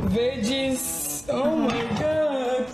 Veggies. Oh my god.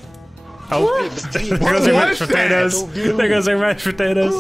Oh, there goes our mashed potatoes. There goes our mashed potatoes.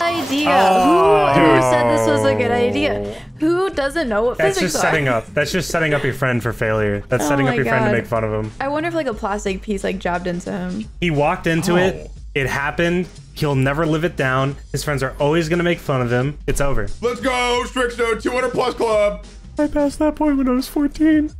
idea. Oh. Who said this was a good idea? Who doesn't know what That's physics just are? setting up. That's just setting up your friend for failure. That's Oh setting up my your friend to make fun of him. I wonder if like a plastic piece like jabbed into him. He walked into it. Oh. It happened. He'll never live it down. His friends are always gonna make fun of him. It's over. Let's go, Stryxo 200 plus club. I passed that point when I was 14.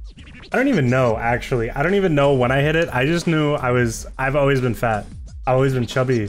I don't even know, actually. I don't even know when I hit it. I just knew I was, I've always been fat. I've always been chubby.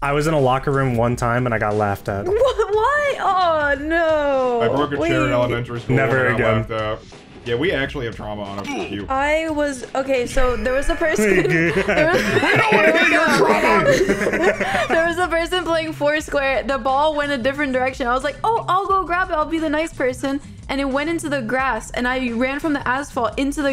I was in a locker room one time and I got laughed at. What? Why? Oh no! I broke a chair in elementary school. Never and I again. Laughed out. Yeah, we actually have trauma on us with you. I was okay. So there was a person. there, was, there was a person playing Foursquare. The ball went a different direction. I was like, "Oh, I'll go grab it. I'll be the nice person." And it went into the grass, and I ran from the asphalt into the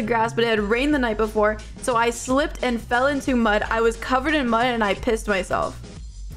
grass. But it had rained the night before, so I slipped and fell into mud. I was covered in mud, and I pissed myself.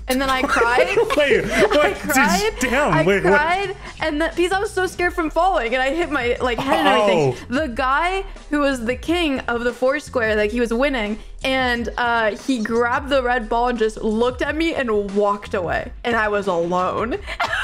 And then I cried. wait, I wait, cried. damn, I wait, what? and that because I was so scared from falling, and I hit my like head and everything. Oh. The guy who was the king of the Foursquare, like he was winning, and uh, he grabbed the red ball and just looked at me and walked away, and I was alone.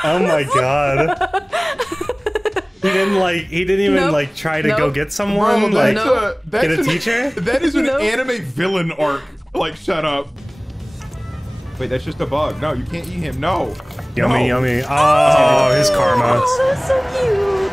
Oh my god. He didn't like, he didn't even Nope. like try to go get someone, Bro, like that's a, that's get a an- teacher. That is an Nope. anime villain arc. Like, shut up. Wait, that's just a bug. No, you can't eat him. No. Yummy, No. yummy. Oh, oh his karma. Oh, that's so cute.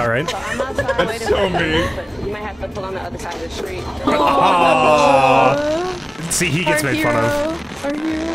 All right. I'm not trying to wait so a mean. but you might have to pull on the other side of the street. Aw. See, he gets Our made hero, fun of. our hero.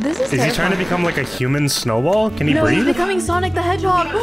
This is. Is he trying to become like a human snowball? Can he No, he's becoming Sonic the Hedgehog.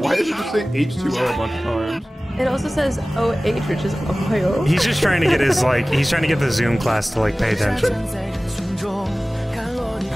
Why does it just say H2O a bunch of times? It also says OH, which is Ohio. He's just trying to get his like he's trying to get the Zoom class to like pay attention.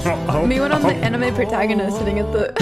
Oh, oh, Me when I'm oh. the anime protagonist sitting at the,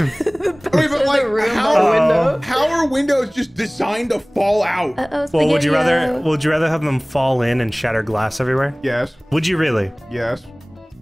Wait, but like, the room how, by the window. how are windows just designed to fall out? Uh-oh, Well, would you rather would you rather have them fall in and shatter glass everywhere? Yes, Would you really? yes.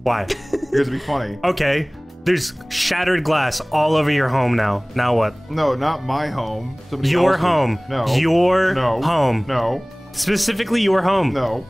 Why? Because it'd be funny. okay. There's shattered glass all over your home now. Now what? No, not my home. Somebody Your else's. home. No. Your no. home. No. Specifically your home. No.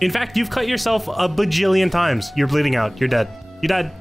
In fact, you've cut yourself a bajillion times. You're bleeding out. You're dead. You died.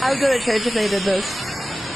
I would go to church if they did this.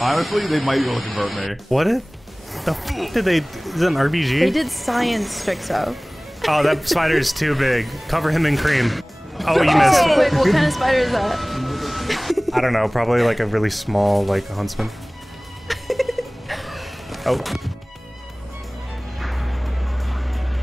Honestly, they might be able to convert me. What? it- The f did they? Is it an RPG? They did science Stryxo. Oh, that spider is too big. Cover him in cream. Oh, you So missed. quick, what kind of spider is that? I don't know. Probably like a really small, like a huntsman. Oh.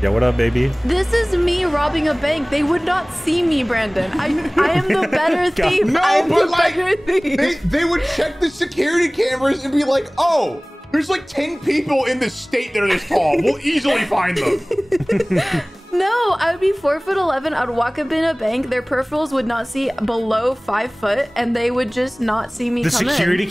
Yeah, what up, baby? This is me robbing a bank. They would not see me, Brandon. I I am the better thief. No, I'm but the like. They, they would check the security cameras and be like, oh, there's like 10 people in this state that are this tall. We'll easily find them. No, I would be four foot eleven. I'd walk up in a bank. Their peripherals would not see below five foot, and they would just not see me The come security in.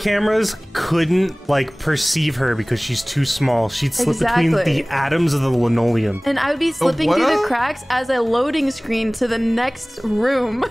cameras couldn't like perceive her because she's too small. She'd slip between the atoms of the linoleum. And I would be slipping what through the cracks as a loading screen to the next room.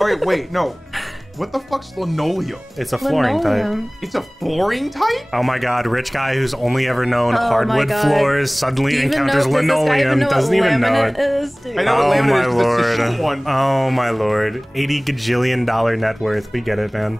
All right, wait, no. What the fuck's linoleum? It's a flooring type. It's a flooring type? Oh my god, rich guy who's only ever known Oh my hardwood God. floors suddenly you even encounters know- does this guy linoleum, even know what doesn't even know laminate it. is? Dude. I know what Oh laminate my is, 'cause it's the lord. one. Oh my lord. 80 gajillion dollar net worth. We get it, man.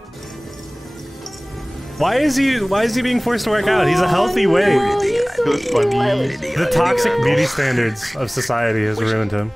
Why is he why is he being forced to work out? He's a healthy Oh, weight. he's so That's cute. funny. Why would The toxic beauty standards of society has ruined him.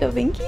Da Vinci?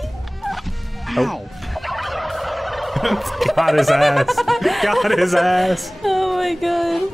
Got his ass. Got his ass. Oh my god.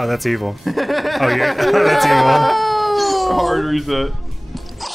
Oh, that's evil. Oh, you're, oh, that's evil. Oh, Hard reset.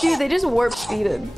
dude, they just warp speeded.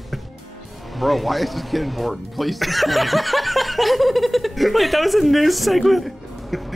Bro, why is this kid important? Please explain. Wait, that was a news segment?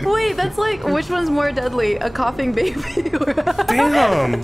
Wait, that's like which one's more deadly, a coughing baby or Damn.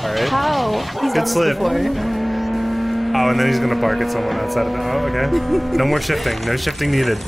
All right. How? He's Good slip. Oh, and then he's gonna bark at someone outside of the. Oh, okay. no more shifting. No shifting needed.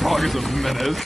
Dog is a menace.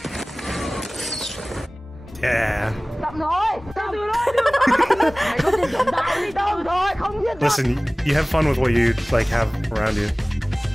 Yeah. Listen, you have fun with what you like have around you.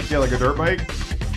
Yeah, like a dirt bike.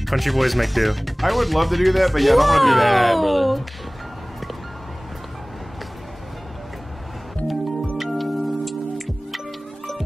Country boys make do. I would love to do that, but yeah, Whoa. I don't want to do that, brother.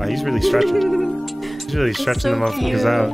He's really stretching. He's really stretching so the motherfuckers out.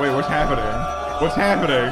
Wait, what's happening? What's happening?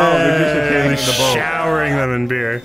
Oh, they're just attending the boat. Showering them in beer.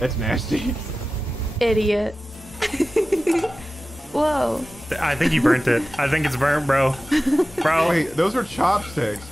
That's nasty. Idiot. Whoa. I think you burnt it. I think it's burnt, bro. Bro, Wait, those were chopsticks.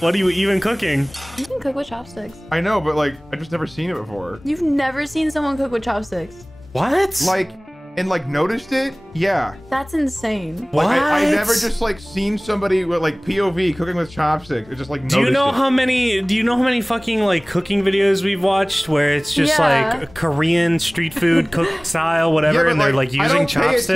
What are you even cooking? You can cook with chopsticks. I know, but like, I just never seen it before. You've never seen someone cook with chopsticks. What? Like, and like noticed it? Yeah. That's insane. what? Like, I, I never just like seen somebody with like POV cooking with chopsticks. It just like Do you know it. how many? Do you know how many fucking like cooking videos we've watched where it's just Yeah. like Korean street food cook style, whatever, Yeah, but, and they're like, like I using don't pay chopsticks?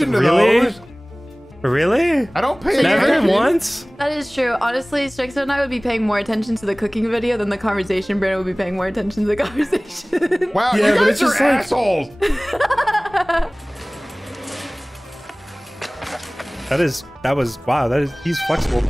attention to Really? those. Really? I don't pay Never attention. once? That is true. Honestly, Stryxo and I would be paying more attention to the cooking video than the conversation. Brandon would be paying more attention to the conversation. Wow, Yeah, you guys it's are like- assholes. That is. That was. Wow. That is. He's flexible.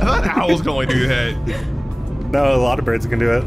I thought owls can only do that. No, a lot of birds can do it.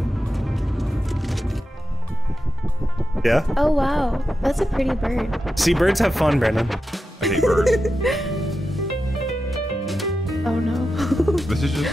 Yeah. oh wow, that's a pretty bird. See, birds have fun, Brandon. I hate birds. Oh no. this is just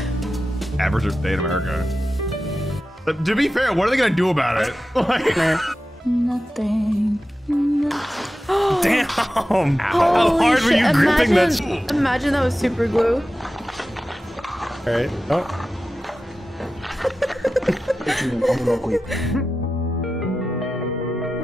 average day in America. But to be fair, what are they gonna do about it? Like, nothing. Damn. How Holy hard were you gripping that? imagine, Imagine that was super glue. All right. Oh.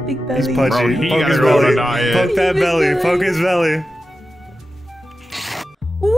Big belly. He's pudgy. Bro, he Poke gotta his go on a belly. Poke that His belly. belly. Poke his belly.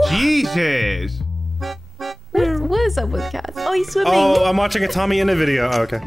Jesus. What, what is up with cats? Oh, he's swimming. Oh, I'm watching a Tommy in a video. Oh, okay.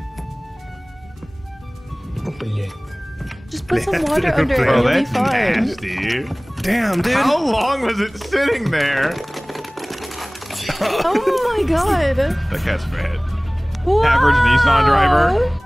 Just put some water under it. Bro, Bro, be that's fine. nasty. Damn, dude. How long was it sitting there? Oh my god. That cat's fat. Wow. Average Nissan driver.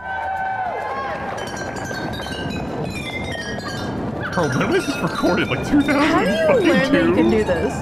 Bro, when was this recorded? Like How do you learn that you can do this?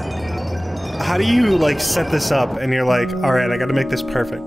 How do you like set this up and you're like, all right, I got to make this perfect.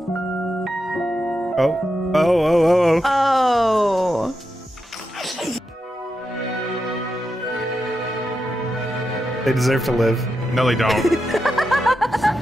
Oh, oh, oh, oh, oh. Oh. They deserve to live. No, they don't.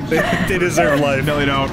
They, they deserve life. No, they don't.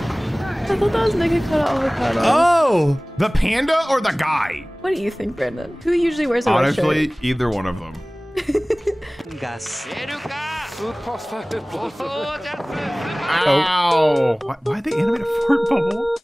I thought that was nigga cut avocado. Oh, The panda or the guy? What do you think, Brandon? Who usually wears a white Honestly, shirt? either one of them. Ow! Why, why'd they animate a fart bubble?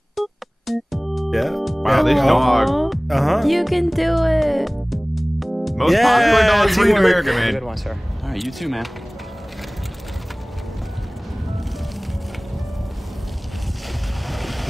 yeah. Wow, this dog. Uh huh. You can do it. Most Yeah, popular dog in. America, man. one, sir. All right, you too, man.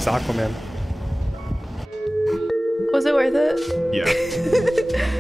Aquaman. Was it worth it? Yeah.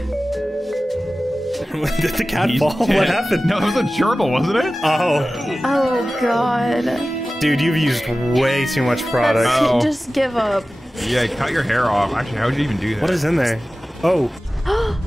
Did the cat He's fall? dead. What happened? No, it was a gerbil, wasn't it? Oh, Oh god. dude, you've used way too much product. That's, Oh. Just give up. Yeah, cut your hair off. Actually, how would you even do that? What is in there? Oh,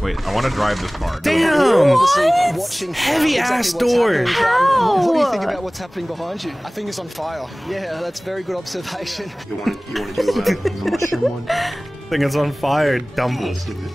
Wait, I want to drive this car. damn! What? watching Heavy exactly ass what's door. How? What do you think about what's happening behind you? I think it's on fire. Yeah, that's very good observation. You want to you want to do uh, the mushroom one? Thing is on fire, dumb. Let's do it.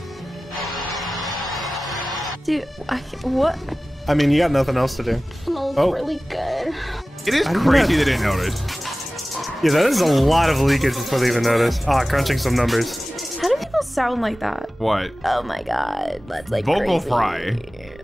Dude, I, what? I mean, you got nothing else to do. Smells Oh. really good. It is I crazy they didn't notice. Yeah, that is a lot of leakage before they even notice. Ah, crunching some numbers. How do people sound like that? What? Oh my god, that's like Vocal crazy. fry.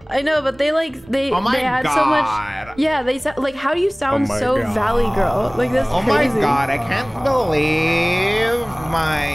I know, but they like they Oh my they had so much. Yeah, they sound like how do you sound Oh so God. Valley Girl? Like this Oh crazy. My god, I can't believe my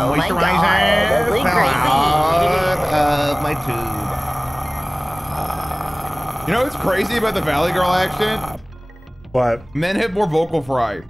Oh my God, that's like crazy. of my tube. You know what's crazy about the Valley Girl accent? What? Men have more vocal fry.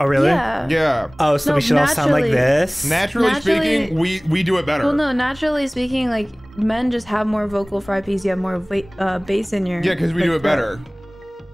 Oh, really? Yeah. Yeah. Oh, so No, we should all sound like this? Naturally, Naturally- speaking, we we do it better. Well, no, naturally speaking, like men just have more vocal fry because you have more va- uh, bass in your. Yeah, because we like, do it better.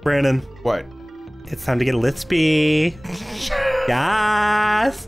Brandon, What? it's time to get lispy. yes.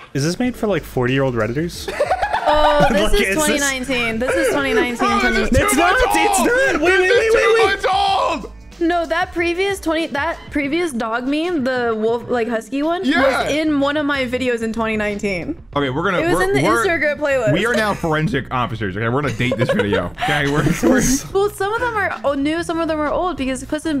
Is this made for like 40 year old Redditors? Oh, this Look, is is this- 2019. This is 2019. Oh, this is Timmy. too It's not, old! it's not. Wait, This wait, wait, wait, wait. much old! No, that previous 20 that previous dog meme, the wolf like husky one, Yeah. was in one of my videos in 2019. Okay, we're gonna. It was we're, in the we're- Instagram playlist. We are now forensic officers. Okay, we're gonna date this video. Okay, we're. we're Well, some of them are oh, new, some of them are old because Puss in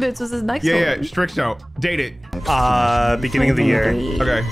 Boots was his next yeah, one. yeah. Stryxo, date it. Uh, beginning of the year. Okay.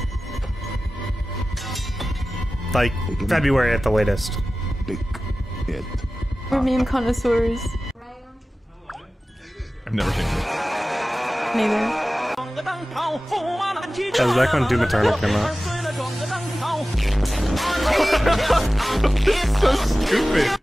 Like February at the latest. We're meme connoisseurs. I've never seen this. Neither. That was back when Doom Eternal came out. so stupid.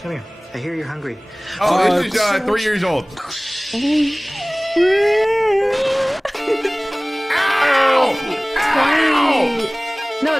Come here. I hear you're hungry. Oh, this is uh, three years old.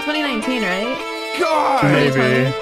2019, right? God! Maybe.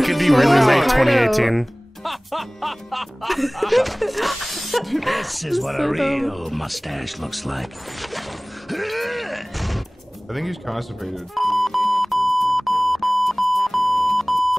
It could be really that? late 2018. This is what a real mustache looks like. I think he's constipated.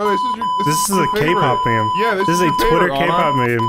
Oh, this is your. This is your a K-pop favorite. meme. Yeah, this, This is a your Twitter K-pop meme.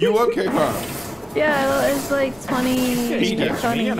You love K-pop. Yeah, it's like 20. Gives 20. me Are an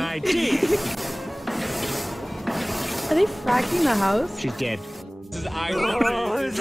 idea. they fracking the house? She's dead. Oh, it's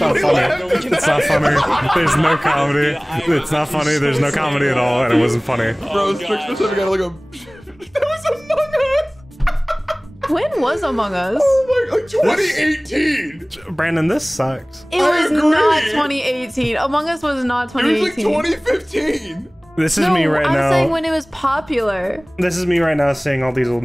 not funny. It's not funny. There's no comedy. It's not funny. There's no comedy at all, and it wasn't funny. Bro, Stryxo said we gotta look up. that was Among Us! When was Among Us? Oh my, like 2018! Brandon, this sucks. It was not 2018. Among Us was not 2018. It was like 2015! This is no, me right now. I'm saying when it was popular. This is me right now saying all these old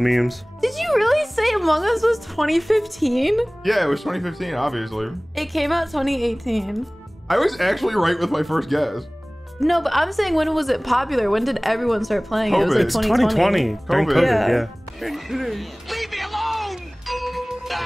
memes. Did you really say Among Us was 2015? Yeah, it was 2015, obviously. It came out 2018. I was actually right with my first guess. No, but I'm saying when was it popular? When did everyone start playing? It was like 2020. 2020 COVID. COVID. Yeah. Yeah.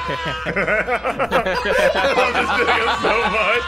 Leave me alone! so much.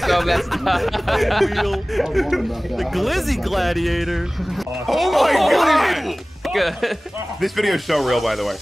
So messed up. The Glizzy Gladiator. Oh my oh god! Good. This video is so real, by the way.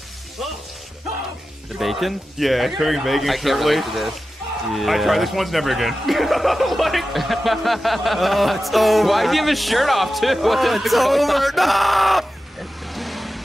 The bacon? Yeah, cooking bacon I can't shortly. relate to this. I tried this once, never again. like, Oh, it's over. Why do you have his shirt off too? What the It's over. No!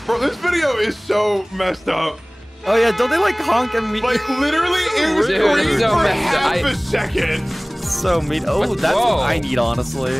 bro, this video is so messed up. Oh yeah, don't they like honk and meet? Like, literally, it was Dude, green so for messed half I- a second. so mean. Oh, that's Whoa. what I need, honestly.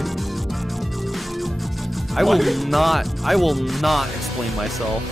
I will not. I will not explain myself.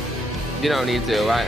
You don't need to. I...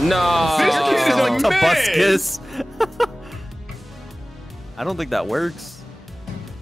No. This kid is like a bus kiss. I don't think that works.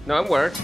No, it worked.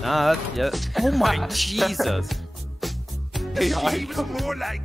Nah, that, yeah. Oh my Jesus. More like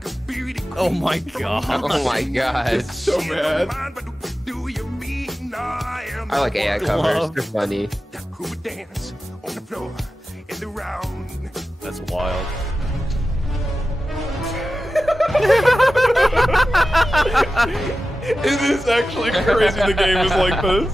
Oh my God. Oh my god. It's So mad. Do you mean I like AI covers. Love. They're funny. who would dance on the floor in the round? That's wild. It is actually crazy the game is like this.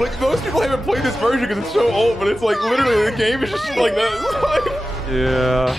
Like, most people haven't played this version because it's so old, but it's like literally the game is just like this. Yeah.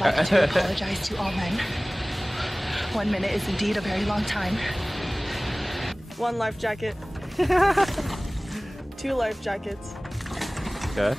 I would like to apologize to all men. One minute is indeed a very long time. One life jacket. Two life jackets. Okay.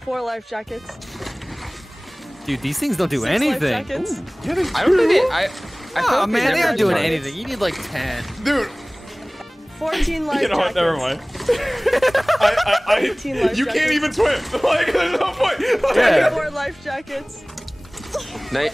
Four life jackets. Dude, these things don't do Six life anything. jackets. I don't think they. I. I Oh man, they never aren't doing tried. anything. You need like 10. dude, 14 life you know what? jackets. Never mind. I, I, I, 18 life you can't jackets. even swim. Like, there's no point. Like, Yeah. Four life jackets. Now,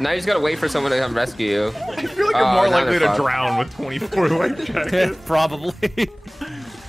now you just gotta wait for someone to come rescue you. I feel like Oh, uh, you're more likely to drown with 24 life jackets. Probably.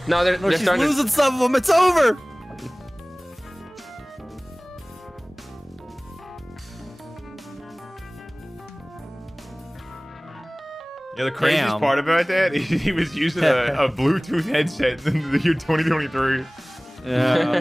No, they're, No, they're she's starting losing some of them. It's over. Yeah, the craziest Damn. part about that, he, he was using a, a Bluetooth headset in the year 2023. Yeah.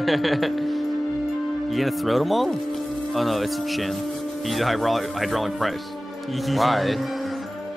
you gonna throw them all? Oh no, it's a chin. He's a hydraulic hydraulic press. Why?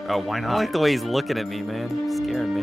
Oh, why not? don't like the way he's looking at me, man. It's scaring me.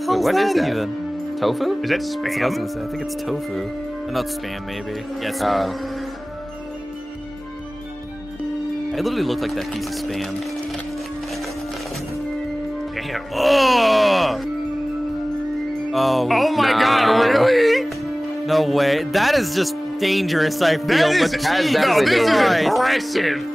Wait, How's what is that that? even? Tofu? Is that That's what I was gonna spam? say. I think it's tofu. Oh, not spam, maybe. Yes. Uh, I literally look like that piece of spam. Damn. Oh! Oh. Oh my Nah. god, really? No way. That is just dangerous. I feel. That is but That is Jesus no, definitely this is Christ. impressive.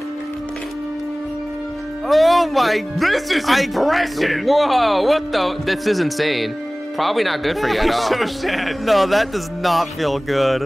Oh my. This is I- impressive. whoa, what the? This is insane. Probably not good for you at all. so sad. No, that does not feel good.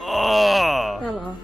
Oh. Hello.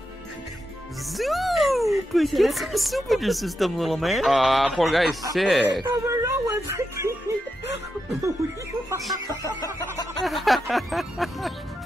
Soup! Get some soup in your system, little man. Aw, poor guy's sick.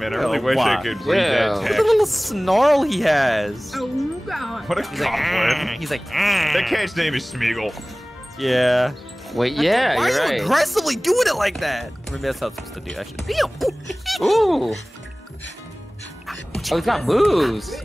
Man, I really Oh, wish wow. I could read Yeah. that Look at the little snarl he has. What a He's like, "Ah." he's like, That cat's name is Smeagol. yeah. Wait, yeah, Why you're are you right. aggressively doing it like that? Maybe that's how it's supposed to do. I Actually, damn. Ooh. Oh, he's got moves.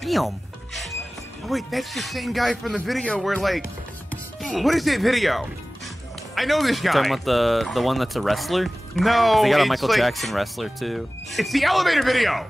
Damn. Oh, wait, that's the same guy from the video where, like, what is that video? I know this Talking guy. about the the one that's a wrestler. No, they got a Michael like- Jackson wrestler too. It's the elevator video.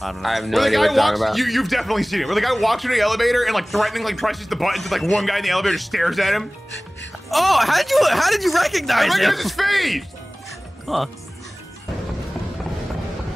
I don't know. I have no Where the idea what you're talking about. You, you've definitely seen it. Where the guy walks through the elevator and like threatening, like presses the buttons, and like one guy in the elevator stares at him. oh, how did you how did you recognize I recognize recognize him? his face. Huh.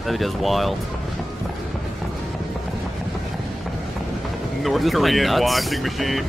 That video's wild. North This is my Korean washing machine.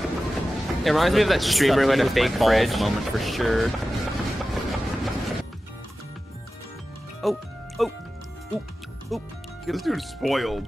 It reminds me of that streamer who had a fake balls fridge. moment for sure. This dude's spoiled.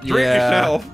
Drink Yeah. yourself.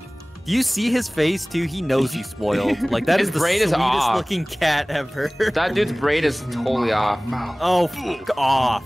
Do you see his face too? He knows he's spoiled. Like that His is the brain is sweetest off. looking cat ever. That dude's braid is totally off. oh, fuck off.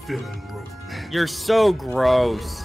You're so gross.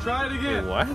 Try it Wait, again. what?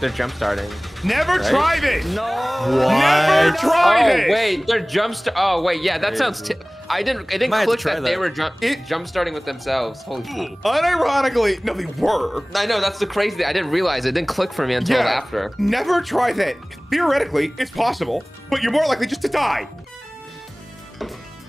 They're jump starting. Never Right? tried it. No. What? Never tried oh it. wait, they're jump start. Oh wait, yeah, that sounds. T- I didn't. It didn't Might click try that, they were jump It- jump starting with themselves. Holy. f- Unironically, no, they were. I know that's the crazy thing. I didn't realize it didn't click for me until Yeah. after. Never try that. Theoretically, it's possible, but you're more likely just to die.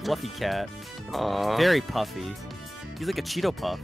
Fluffy cat. Aw. Very puffy. He's like a Cheeto puff.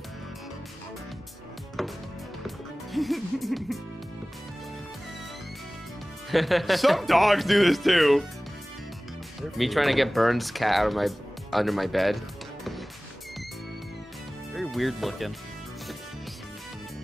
Some dogs do this too. Me trying to get Burns' cat out of my under my bed. Very weird looking.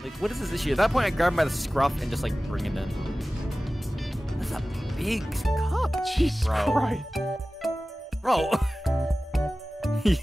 Like, what is this issue? At that point, I grab him by the scruff and just like bring him in. That's a big cup, Jesus Bro. Christ. bro.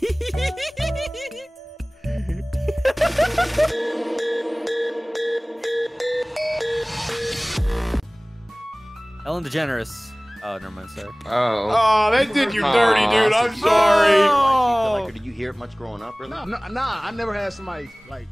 Ellen DeGeneres. Oh, never mind. Sorry. Oh. Oh, that did you Aw. dirty, dude. I'm sorry. Oh! Did you hear it much growing up, really? No, no, nah, I never had somebody like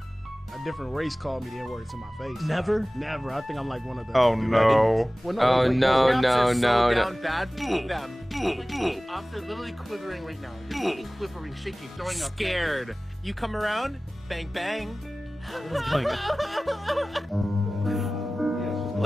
a different race call me the N word to my face. Never? Never. I think I'm like one of the. Oh no. Well, no, Oh wait, no wait, no wait. no no. down bad for them. I'm literally quivering right now. You're literally quivering, shaking, throwing up. Scared. You come around, bang bang.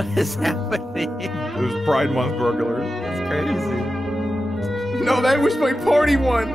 What is happening? It was Pride Month burglars. That's crazy. No, that was my party one.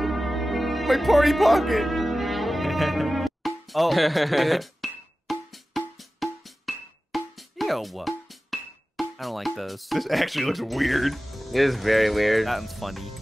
My party pocket. Oh, dude. Ew. I don't like those. This actually looks weird. It is very weird. That one's funny.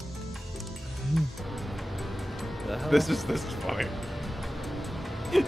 This is this is funny.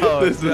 Oh, this is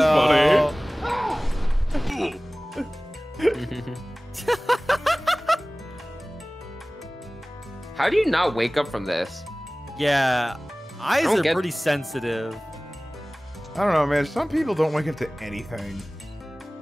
funny. How do you not wake up from this? Yeah, eyes are get- pretty sensitive. I don't know, man. Some people don't wake up to anything.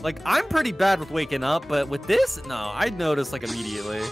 Like I'm pretty bad with waking up, but with this, no, I'd notice like immediately.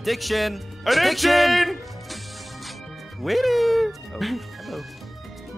Addiction. Addiction! Waiter. Oh, hello.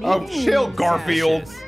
Oh, chill, Garfield. Ashes.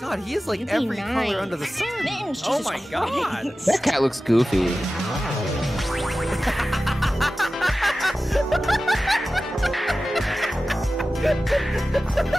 God, he is like You be every nice. color under the sun. Mittens, Oh Jesus my god. That cat looks goofy.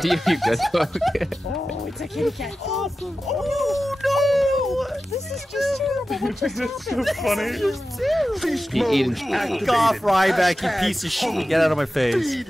Do you good? Okay. Oh, it's a kitty cat. Awesome. Oh no! This is just terrible. What just happened? so funny. This is He eating. Fuck off, Ryback, you piece of shit. Get out of my face.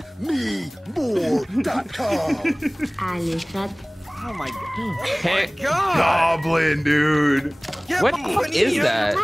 Alejandro. Oh my god. Oh hey, Goblin, dude. Get What my is that?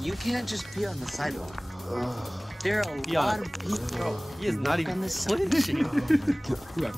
You can't just pee on the sidewalk. There are a Pee on lot of people. He is not even on flinching. Ew.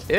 I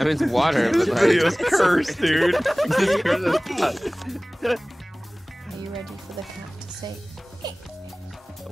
mean, it's water. But This like, video is cursed, dude. this is cursed as fuck. Are you ready for the cat to say?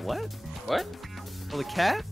What? What? Oh, the cat?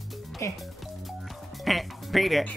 Beat it.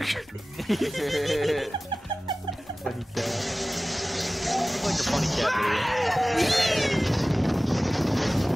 Funny cat. like a funny cat video.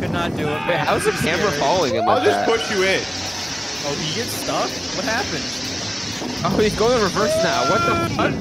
Could not do it. Wait, how's the Too camera following him I'll just that? push you in. Oh, he gets stuck? What happened? Oh, he's going in reverse now. What the fuck?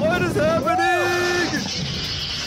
What is happening?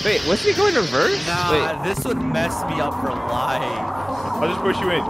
Wait, was he going reverse? Nah, Wait, this would mess me up for life. I'll just push you in.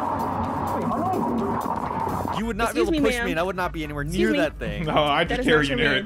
You would not Excuse be able me, to push me, and I would not be anywhere Excuse near me. that thing. No, I That just carry you your near it.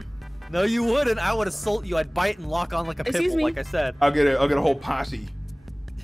Man. No, you wouldn't. I would assault you. I'd bite and lock on like a pit Excuse bull, me. like I said. I'll get a, I'll get a whole posse.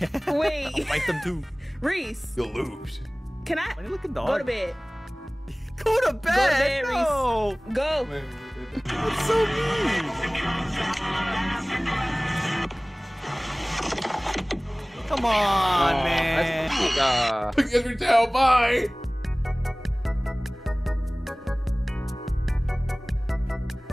Wait, Bite them too. Reese, You'll lose. can I Why are you looking go to bed? Go to bed. bed, Reese. no. Go. That's so mean. Come on, man. That's, uh, Guess we tell. Bye.